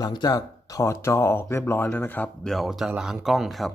หลังจากถอดจอออกเรียบร้อยแล้วนะครับ เดี๋ยวจะล้างกล้องครับ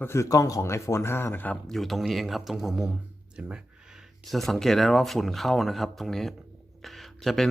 ก็คือกล้องของ iPhone 5 นะครับ อยู่ตรงนี้เองครับ ตรงหัวมุมเห็นไหมจะสังเกตได้ว่าฝุ่นเข้านะครับ ตรงนี้ จะเป็น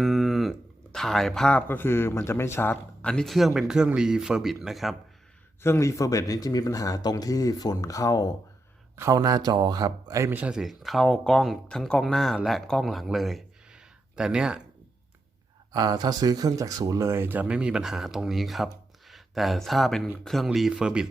ถ่ายภาพก็คือมันจะไม่ชัด อันนี้เครื่องเป็นเครื่องรีเฟอร์บิดนะครับ เครื่องรีเฟอร์บิดนี้จะมีปัญหาตรงที่ฝุ่นเข้าเข้าหน้าจอครับ เอ้ยไม่ใช่สิ เข้ากล้องทั้งกล้องหน้าและกล้องหลังเลย แต่เนี้ย ถ้าซื้อเครื่องจากศูนย์เลย จะไม่มีปัญหาตรงนี้ครับ แต่ถ้าเป็นเครื่องรีเฟอร์บิ t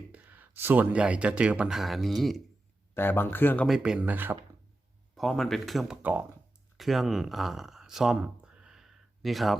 ส่วนใหญ่จะเจอปัญหานี้ แต่บางเครื่องก็ไม่เป็นนะครับ เพราะมันเป็นเครื่องประกอบ เครื่องอซ่อม นี่ครับ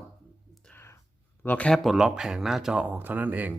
เราแค่ปลดล็อกแผงหน้าจอออกเท่านั้นเอง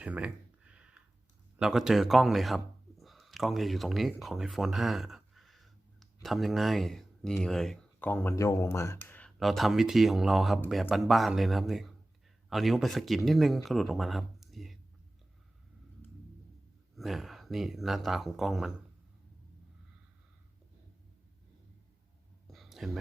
เห็นไหม เราก็เจอกล้องเลยครับ กล้องจะอยู่ตรงนี้ของ iPhone 5ทำยังไง นี่เลย กล้องมันโยกลงมา เราทำวิธีของเราครับ แบบบ้านๆเลยนะครับนี่เอานิ้วไปสกิดนิดนึงก็หลุดออกมาครับนี่นี่นี่หน้าตาของกล้องมัน เห็นไหม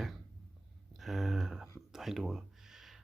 อ่าให้ดู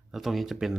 แล้วตรงนี้จะเป็น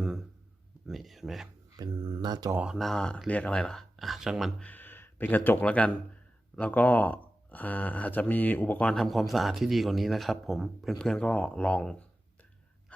นี่เห็นไหมเป็นหน้าจอหน้าเรียกอะไรล่ะอะช่างมันเป็นกระจกแล้วกัน แล้วก็อ่าอาจจะมีอุปกรณ์ทำความสะอาดที่ดีกว่านี้นะครับ ผมเพื่อนๆก็ลอง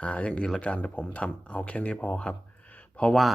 หาอย่างอื่นละกันแต่ผมทำเอาแค่นี้พอครับ เพราะว่า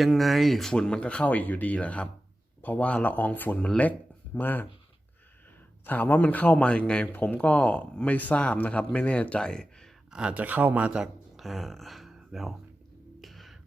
ยังไงฝุ่นมันก็เข้าอีกอยู่ดีแหละครับ เพราะว่าละอองฝุ่นมันเล็กมาก ถามว่ามันเข้ามายังไง ผมก็ไม่ทราบนะครับ ไม่แน่ใจ อาจจะเข้ามาจากอ่าเดี๋ยว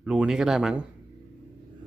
รูนี้ก็ได้มั้ง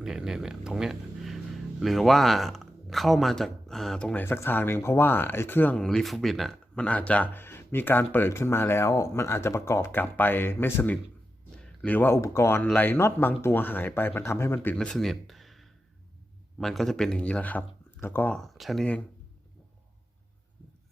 เนี่ยเนี่ยเนี่ยตรงเนี้ยหรือว่าเข้ามาจากอ่าตรงไหนสักทางหนึ่งเพราะว่าไอ้เครื่องรีฟูบิดอะมันอาจจะ มีการเปิดขึ้นมาแล้ว มันอาจจะประกอบกลับไปไม่สนิท หรือว่าอุปกรณ์ไหลน็อตบางตัวหายไปมันทำให้มันปิดไม่สนิท มันก็จะเป็นอย่างนี้แหละครับ แล้วก็แค่นี้เอง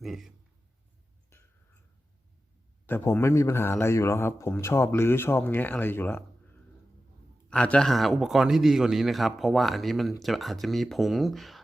นี่แต่ผมไม่มีปัญหาอะไรอยู่แล้วครับ ผมชอบรื้อชอบแงะอะไรอยู่แล้วอาจจะหาอุปกรณ์ที่ดีกว่านี้นะครับ เพราะว่าอันนี้มันจะอาจจะมีผง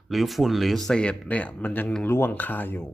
หรือฝุ่นหรือเศษเนี่ย มันยังร่วงคาอยู่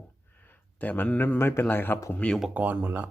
แต่มันไม่เป็นไรครับ ผมมีอุปกรณ์หมดแล้ว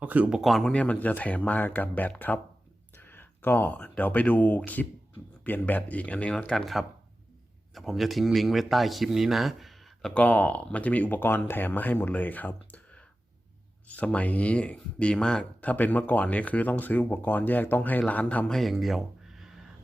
ก็คืออุปกรณ์พวกนี้มันจะแถมมากับแบตครับ ก็เดี๋ยวไปดูคลิปเปลี่ยนแบตอีกอันนึงแล้วกันครับเดี๋ยวผมจะทิ้งลิงก์ไว้ใต้คลิปนี้นะ แล้วก็มันจะมีอุปกรณ์แถมมาให้หมดเลยครับ สมัยนี้ดีมากถ้าเป็นเมื่อก่อนเนี่ยคือต้องซื้ออุปกรณ์แยกต้องให้ร้านทำให้อย่างเดียว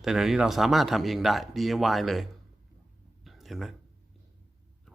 แต่เดี๋ยวนี้เราสามารถทำเองได้ DIY เลย เห็นไหม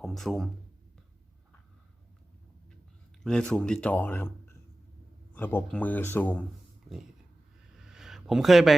ผมซูม ไม่ได้ซูมที่จอนะครับ ระบบมือซูมนี่ผมเคยไป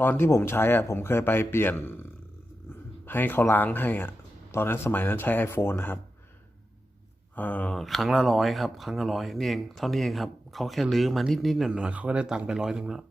ตอนที่ผมใช้อะ ผมเคยไปเปลี่ยนให้เขาล้างให้อะ ตอนนั้นสมัยนั้นใช้ iPhone นะครับเอ่อครั้งละร้อยครับ ครั้งละร้อยนี่เองเท่านี้เองครับเขาแค่ลื้อมานิดนิดหน่อยหน่อยๆเขาก็ได้ตังค์ไปร้อยหนึ่งแล้ว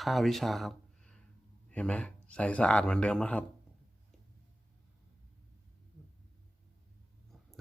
ค่าวิชาครับ เห็นไหมใสสะอาดเหมือนเดิมแล้วครับ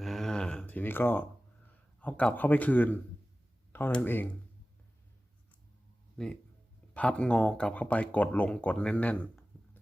อ่าทีนี้ก็ เอากลับเข้าไปคืน เท่านั้นเอง นี่พับงอกลับเข้าไปกดลงกดแน่น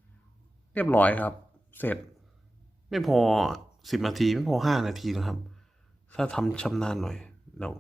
ๆ เรียบร้อยครับ เสร็จ ไม่พอสิบนาทีไม่พอห้านาทีนะครับ ถ้าทำชำนาญหน่อยเดี๋ยว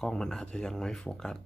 กล้องมันอาจจะยังไม่โฟกัส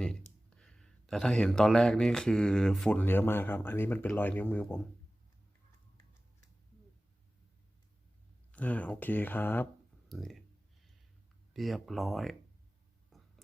นี่ แต่ถ้าเห็นตอนแรกนี่คือฝุ่นเยอะมากครับ อันนี้มันเป็นรอยนิ้วมือผม อ่าโอเคครับนี่เรียบร้อย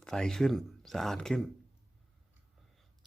ใสขึ้นสะอาดขึ้น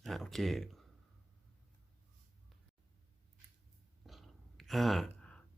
อ่าโอเคอ่า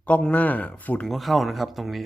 กล้องหน้าฝุ่นก็เข้านะครับ ตรงนี้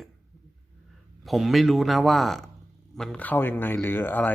ผมไม่รู้นะว่ามันเข้ายังไงหรืออะไร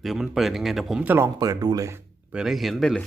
หรือมันเปิดยังไงเดี๋ยวผมจะลองเปิดดูเลย เปิดได้เห็นไปเลย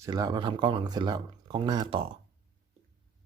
เสร็จแล้วเราทำกล้องหลังเสร็จแล้วกล้องหน้าต่อ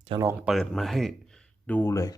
จะลองเปิดมาให้ดูเลย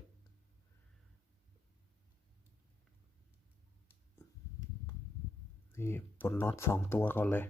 นี่ปลดน็อตสองตัวก่อนเลย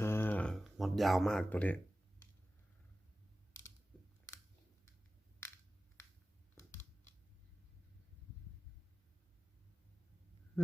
อ่าน็อตยาวมากตัวนี้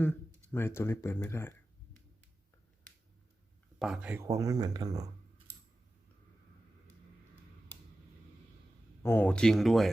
อืมไม่ตัวนี้เปิดไม่ได้ ปากไขควงไม่เหมือนกันหรอ โอ้จริงด้วย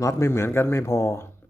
น็อตไม่เหมือนกันไม่พอ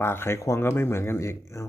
ปากไขควงก็ไม่เหมือนกันอีก เอา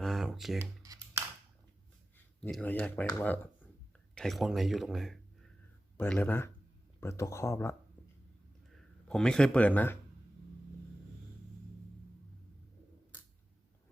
อ่าโอเค นี่เราแยกไปว่า ไขควงไหนอยู่ตรงไหน เปิดเลยนะ เปิดตัวครอบละ ผมไม่เคยเปิดนะ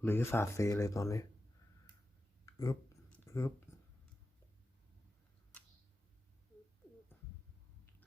หรือสาดเซเลยตอนนี้อึบอึบ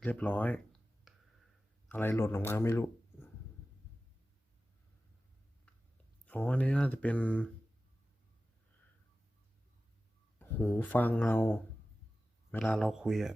เรียบร้อย อะไรหล่นออกมาไม่รู้ อ๋ออันนี่น่าจะเป็น หูฟังเรา เวลาเราคุยอะ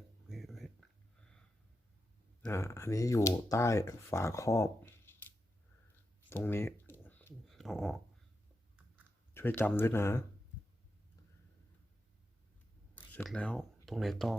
อ่า อันนี้อยู่ใต้ฝาครอบ ตรงนี้ เอาออก ช่วยจำด้วยนะ เสร็จแล้วตรงไหนต่อ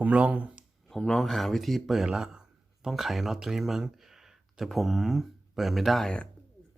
ผมลองผมลองหาวิธีเปิดละ ต้องไขน็อตตัวนี้มั้ง แต่ผมเปิดไม่ได้อะ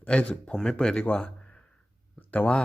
เอ้ยผมไม่เปิดดีกว่า แต่ว่า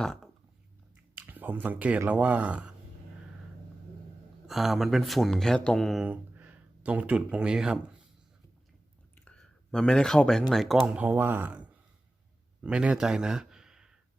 ผมสังเกตแล้วว่า อ่า มันเป็นฝุ่นแค่ตรงตรงจุดตรงนี้ครับ มันไม่ได้เข้าไปข้างในกล้อง เพราะว่าไม่แน่ใจนะ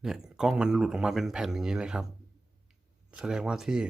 เนี่ยกล้องมันหลุดออกมาเป็นแผ่นอย่างนี้เลยครับ แสดงว่าที่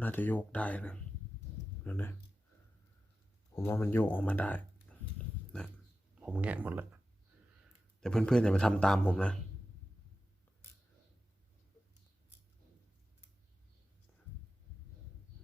น่าจะโยกได้นะ เดี๋ยวนะ ผมว่ามันโยกออกมาได้นะผมแงะหมดเลยแต่เพื่อนๆอย่าไปทำตามผมนะ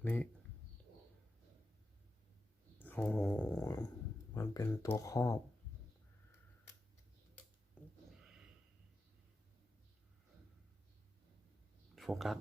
นี่โอ้มันเป็นตัวครอบ โฟกัส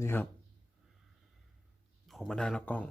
นี่ครับ ออกมาได้แล้วกล้อง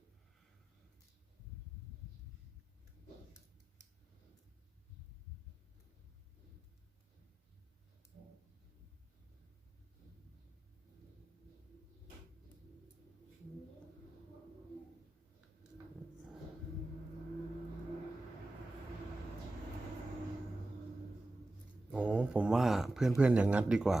โอ้ ผมว่าเพื่อนๆอย่างงัดดีกว่า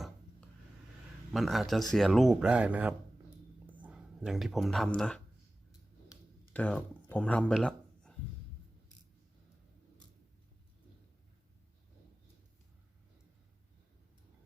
มันอาจจะเสียรูปได้นะครับ อย่างที่ผมทำนะ แต่ผมทำไปแล้ว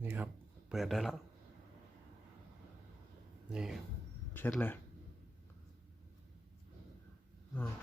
นี่ครับ เปิดได้แล้วนี่ เช็ดเลยอ้าว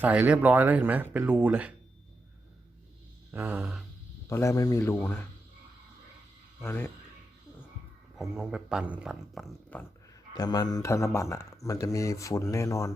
ใส่เรียบร้อยแล้วเห็นไหมเป็นรูเลย อ่า ตอนแรกไม่มีรูนะอันนี้ ผมลงไปปั่นปั่นปั่นปั่นแต่มันธนบัตรอะ มันจะมีฝุ่นแน่นอน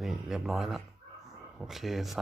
นี่เรียบร้อยแล้วโอเคใส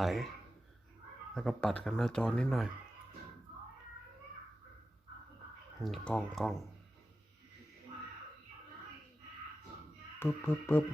แล้วก็ปัดกันหน้าจอนิดหน่อยนี่กล้องกล้องปึ๊บปึ๊บปึ๊บ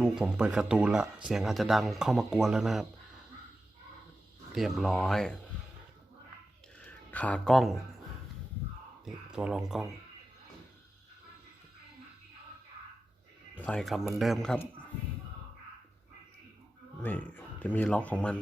ลูกผมเปิดการ์ตูนละ เสียงอาจจะดังเข้ามากวนแล้วนะครับ เรียบร้อย ขากล้อง นี่ตัวรองกล้อง ใส่กลับเหมือนเดิมครับ นี่จะมีล็อกของมัน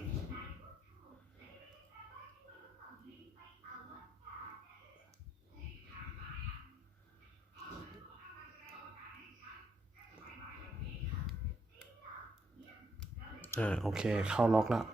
อ่าโอเคเข้าล็อกแล้ว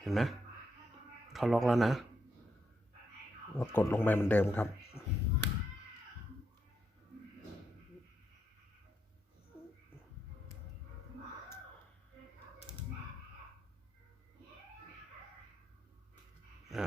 เห็นไหมเข้าล็อกแล้วนะแล้วกดลงไปเหมือนเดิมครับ อ่า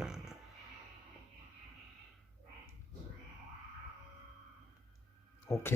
โอเค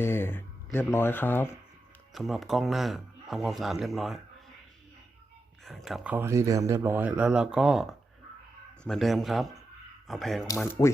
เรียบร้อยครับสำหรับกล้องหน้าทำความสะอาดเรียบร้อย กลับเข้าที่เดิมเรียบร้อย แล้วเราก็เหมือนเดิมครับ เอาแผงของมัน อุ้ย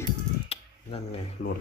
นั่นไงหล่น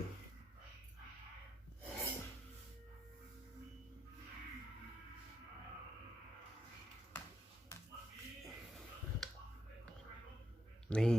นี่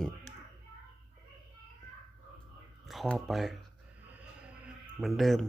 ครอบไป เหมือนเดิม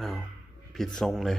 อ้าวผิดทรงเลย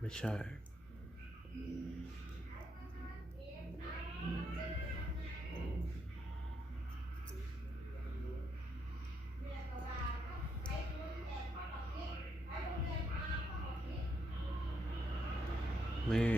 ไม่ใช่ นี่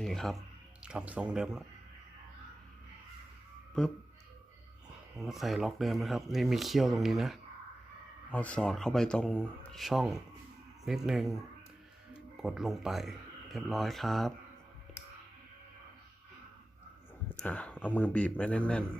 นี่ครับกลับทรงเดิมแล้วปึ๊บมมาใส่ล็อกเดิมนะครับ นี่มีเขี้ยวตรงนี้นะ เอาสอดเข้าไปตรงช่องนิดนึง กดลงไป เรียบร้อยครับอะเอามือบีบไว้แน่นๆ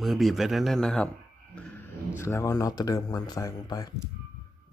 มือบีบไว้แน่นๆนะครับ เสร็จแล้วก็น็อตตัวเดิมมันใส่ลงไป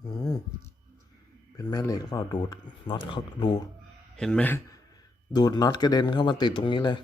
อืม เป็นแม่เหล็กเปล่าดูดน็อตเขาดู เห็นไหมดูดน็อตกระเด็นเข้ามาติดตรงนี้เลย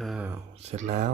อ้าวเสร็จแล้ว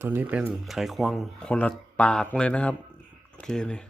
ตัวนี้เป็นไขควงคนละปากเลยนะครับ โอเคนี่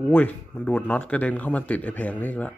อุ้ย มันดูดน็อตกระเด็นเข้ามาติดไอ้แผงนี่อีกแล้ว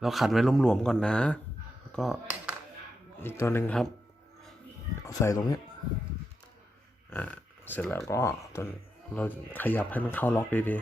เราขัดไว้หลวมๆก่อนนะ แล้วก็อีกตัวหนึ่งครับเอา ใส่ตรงนี้อ่าเสร็จแล้วก็ตอนเราขยับให้มันเข้าล็อกดี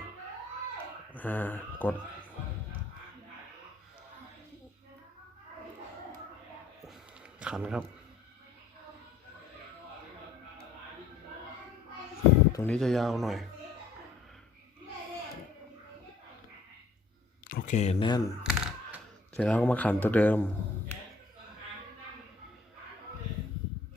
ๆอ่ากด ขันครับ ตรงนี้จะยาวหน่อย โอเค แน่น เสร็จแล้วก็มาขันตัวเดิม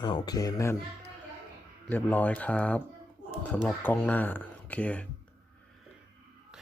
อ่าโอเคแน่น เรียบร้อยครับสำหรับกล้องหน้า โอเค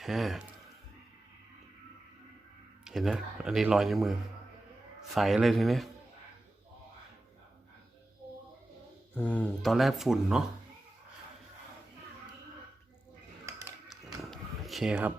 แฮเห็นนะ อันนี้รอยนิ้วมือ ใสเลยทีนี้ อืม ตอนแรกฝุ่นเนาะ โอเคครับ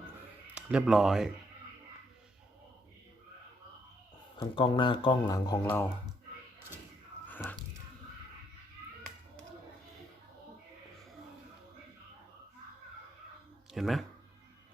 เรียบร้อย ทั้งกล้องหน้ากล้องหลังของเรา เห็นไหม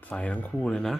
ใส่ทั้งคู่เลยนะ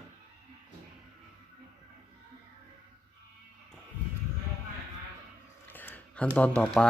ขั้นตอนต่อไป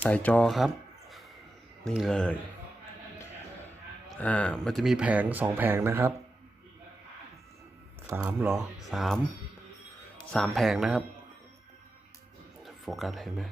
ใส่จอครับ นี่เลย อ่า มันจะมีแผงสองแผงนะครับสามเหรอสามสามแผงนะครับ โฟกัสเห็นไหม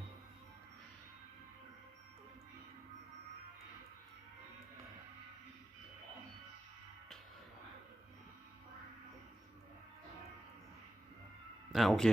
อ่าโอเค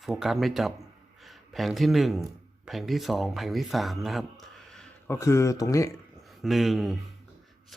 โฟกัสไม่จับ แผงที่หนึ่งแผงที่สองแผงที่สามนะครับ ก็คือตรงนี้หนึ่ง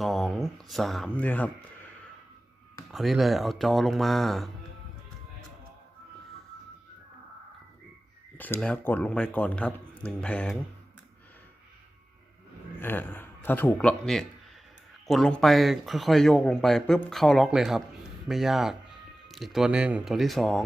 สองสามเนี่ยครับเอานี้เลยเอาจอลงมา เสร็จแล้วกดลงไปก่อนครับหนึ่งแผงอ่าถ้าถูกแล้วเนี่ยกดลงไปค่อยๆ โยกลงไปปุ๊บเข้าล็อกเลยครับ ไม่ยากอีกตัวหนึ่งตัวที่สอง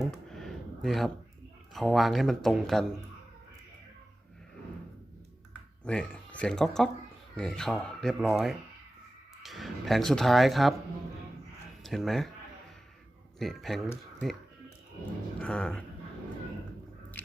นี่ครับเอาวางให้มันตรงกันนี่เสียงก๊อกก๊อกนี่เข้าเรียบร้อย แผงสุดท้ายครับ เห็นไหมนี่แผงนี่อ่า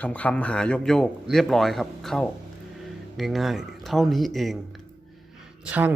คำคำหาโยกโยกเรียบร้อยครับ เข้าง่ายๆ เท่านี้เอง ช่าง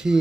ที่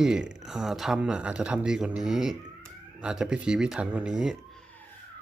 ทำอาจจะทำดีกว่านี้ อาจจะไปถีวิถันกว่านี้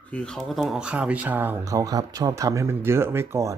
คือเขาก็ต้องเอาค่าวิชาของเขาครับ ชอบทำให้มันเยอะไว้ก่อน